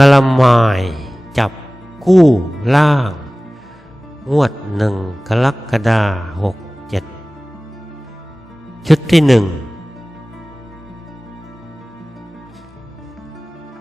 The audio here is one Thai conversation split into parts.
กระมายจับคู่ล่าง งวดหนึ่งกรกฎาหกเจ็ดชุดที่หนึ่ง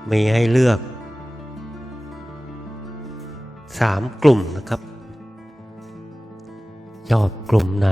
มีให้เลือกสามกลุ่มนะครับ ชอบกลุ่มไหน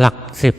หลักสิบ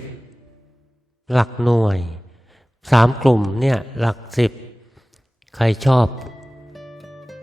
หลักหน่วยสามกลุ่มเนี่ยหลักสิบใครชอบ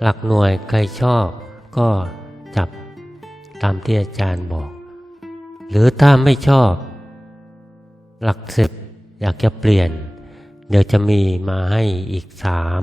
หลักหน่วยใครชอบ ก็จับตามที่อาจารย์บอก หรือถ้าไม่ชอบ หลักสิบอยากจะเปลี่ยน เดี๋ยวจะมีมาให้อีกสาม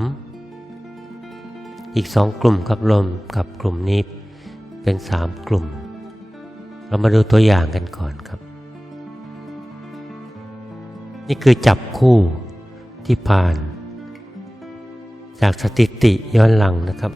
อีกสองกลุ่มครับรวมกับกลุ่มนี้เป็นสามกลุ่ม เรามาดูตัวอย่างกันก่อนครับ นี่คือจับคู่ที่ผ่าน จากสถิติย้อนหลังนะครับ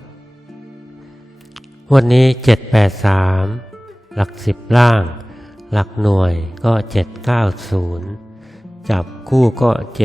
วันนี้ 783 หลักสิบล่าง หลักหน่วยก็ 790 จับคู่ก็ 777970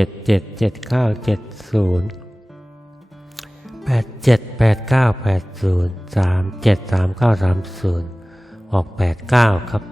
878980 373930 ออก 89 ครับ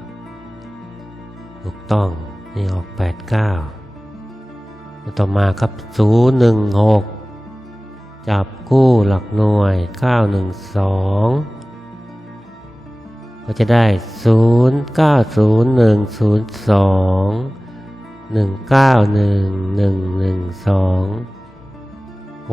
ถูกต้อง นี่ออก 89 ต่อมาครับ 016 จับคู่หลักหน่วย 912 ก็จะได้ 090102 191112 69อ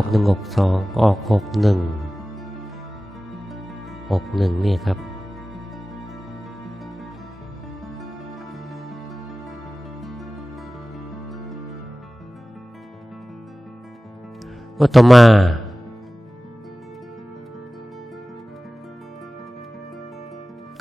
อก162 ออก 61 61 นี่ครับ ก็ต่อมา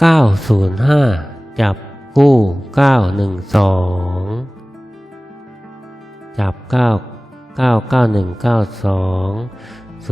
905 จับคู่912 จับ 9 99192 090102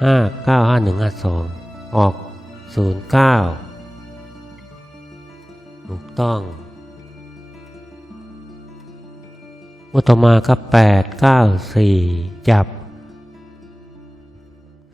595152 ออก 09 ถูกต้อง วัต่อมาก็แปดเก้าสี่จับ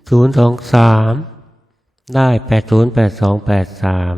ศูนย์สองสามได้แปดศูนย์แปดสองแปดสาม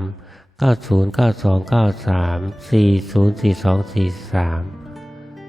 เก้าศูนย์เก้าสองเก้าสามสี่ศูนย์สี่สองสี่สาม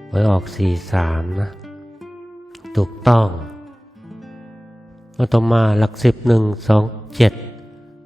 ไว้ออกสี่สามนะถูกต้องวัต่อมาหลักสิบหนึ่งสองเจ็ด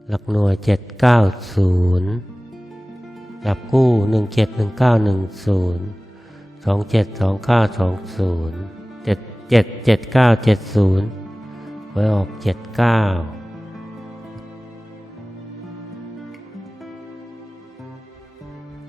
หลักหน่วยเจ็ดเก้าศูนย์จับคู่หนึ่งเจ็ดหนึ่งเก้าหนึ่งศูนย์ สองเจ็ดสองเก้าสองศูนย์เจ็ดเจ็ดเจ็ดเก้าเจ็ดศูนย์ไว้ออกเจ็ดเก้า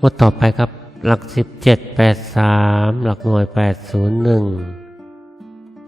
วัดต่อไปครับ หลักสิบเจ็ดแปดสามหลักหน่วยแปดศูนย์หนึ่ง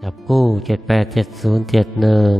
จับคู่เจ็ดแปดเจ็ดศูนย์เจ็ดหนึ่ง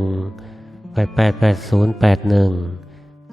แปดแปดแปดศูนย์แปดหนึ่ง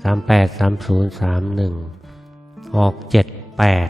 สามแปดสามศูนย์สามหนึ่งออกเจ็ดแปด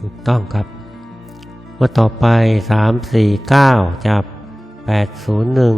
ถูกต้องครับ ว่าต่อไปสามสี่เก้าจับแปดศูนย์หนึ่ง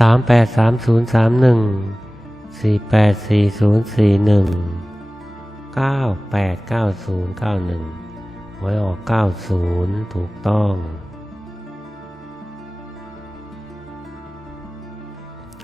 สามแปดสามศูนย์สามหนึ่งสี่แปดสี่ศูนย์สี่หนึ่งเก้าแปดเก้าศูนย์เก้าหนึ่งไว้ออกเก้าศูนย์ถูกต้อง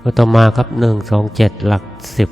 ก็ต่อมาครับหนึ่งสองเจ็ดหลักสิบ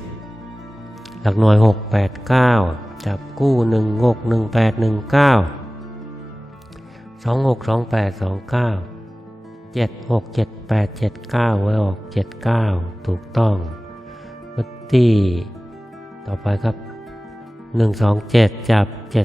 หลักหน่วย 689 จับกู้ 161819 262829 767879 ไว้ออก 79 ถูกต้องพุตตี้ต่อไปครับ 127 จับ 790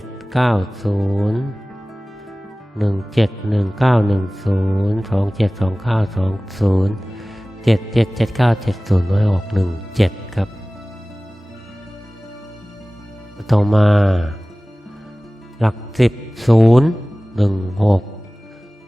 171910 272920 777970 ไว้ออก 17 ครับ ต่อมา หลักสิบศูนย์หนึ่งหก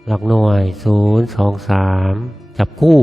หลักหน่วยศูนย์สองสามจับคู่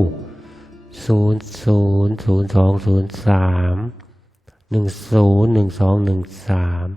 ศูนย์ศูนย์ศูนย์สองศูนย์สามหนึ่งศูนย์หนึ่งสองหนึ่งสาม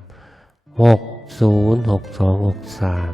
หกศูนย์หกสองหกสาม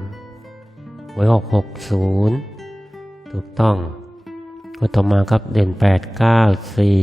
ไว้หกหกศูนย์ถูกต้องก็ต่อมาครับเด่นแปดเก้าสี่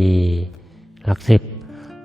หลักสิบ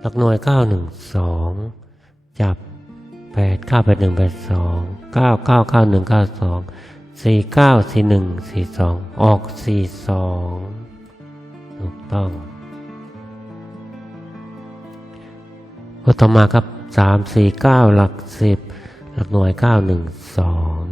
หลักหน่วยเก้าหนึ่งสอง จับแปดเก้าแปดหนึ่งแปดสองเก้าเก้าเก้าหนึ่งเก้าสองสี่เก้าสี่หนึ่งสี่สองออกสี่สองถูกต้องก็ต่อมาครับสามสี่เก้าหลักสิบหลักหน่วยเก้าหนึ่งสอง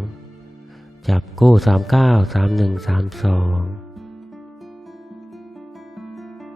จับกู้สามเก้าสามหนึ่งสามสอง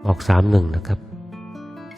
ออกสามหนึ่งนะครับ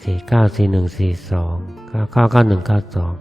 สี่เก้าสี่หนึ่งสี่สองเก้าเก้าเก้าหนึ่งเก้าสอง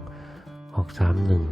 ออกสามหนึ่ง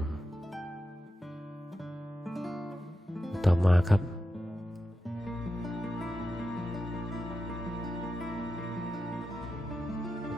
ต่อมาครับ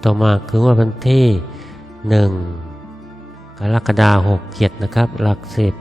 ต่อมาคือว่าวันที่หนึ่งกรกฎาหกเจ็ดนะครับ หลักสิบ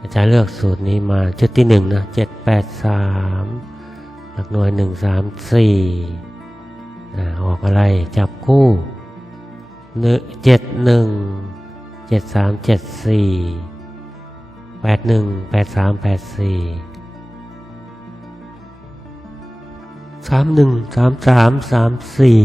อาจารย์เลือกสูตรนี้มาชุดที่หนึ่งนะเจ็ดแปดสามหลักหน่วยหนึ่งสามสี่ ออกอะไรจับคู่หนึ่งเจ็ดหนึ่งเจ็ดสามเจ็ดสี่แปดหนึ่งแปดสามแปดสี่สามหนึ่งสามสามสามสี่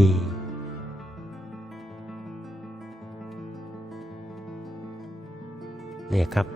เนี่ยครับ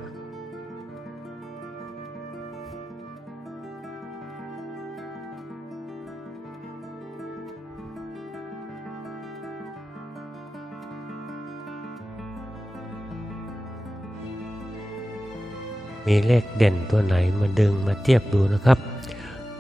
มีเลขเด่นตัวไหนมาดึงมาเทียบดูนะครับ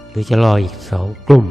หรือจะรออีกสองกลุ่ม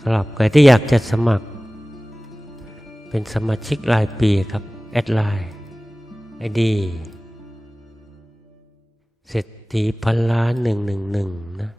สำหรับใครที่อยากจะสมัคร เป็นสมาชิกรายปีครับ แอดไลน์ไอดีเศรษฐีพันล้านหนึ่งหนึ่งหนึ่งนะ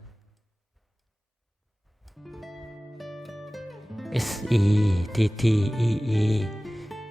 S E T T E E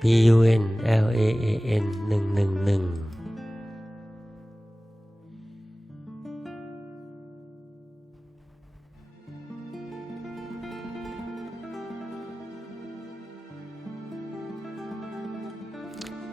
P U N L A A N หนึ่งหนึ่งหนึ่ง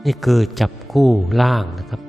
นี่คือจับคู่ล่างนะครับ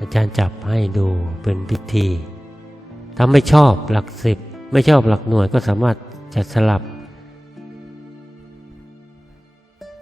อาจารย์จับให้ดูเป็นพิธีถ้าไม่ชอบหลักสิบไม่ชอบหลักหน่วยก็สามารถจัดสลับ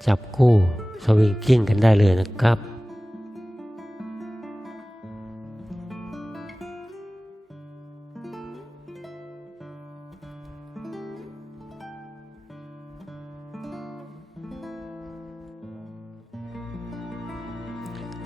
จับคู่สวิงกิ้งกันได้เลยนะครับ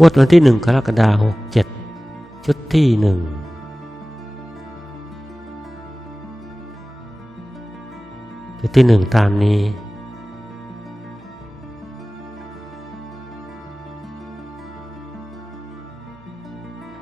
งวดวันที่หนึ่งกรกฎาคมหกเจ็ดชุดที่หนึ่งชุดที่หนึ่งตามนี้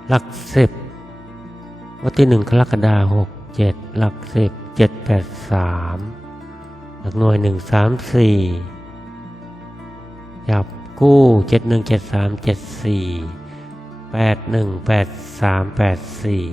หลักสิบวันที่หนึ่งกรกฎาคมหกเจ็ดหลักสิบเจ็ดแปดสามหลักหน่วยหนึ่งสามสี่จับ กู้เจ็ดหนึ่งเจ็ดสามเจ็ดสี่แปดหนึ่งแปดสามแปดสี่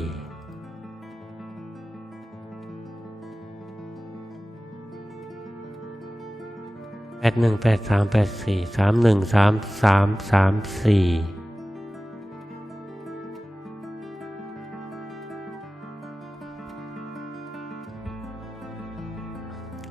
แปดหนึ่งแปดสามแปดสี่สามหนึ่งสามสามสามสี่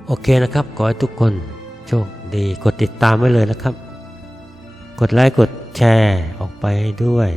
โอเคนะครับ ขอให้ทุกคนโชคดี กดติดตามไว้เลยนะครับ กดไลค์กดแชร์ออกไปด้วย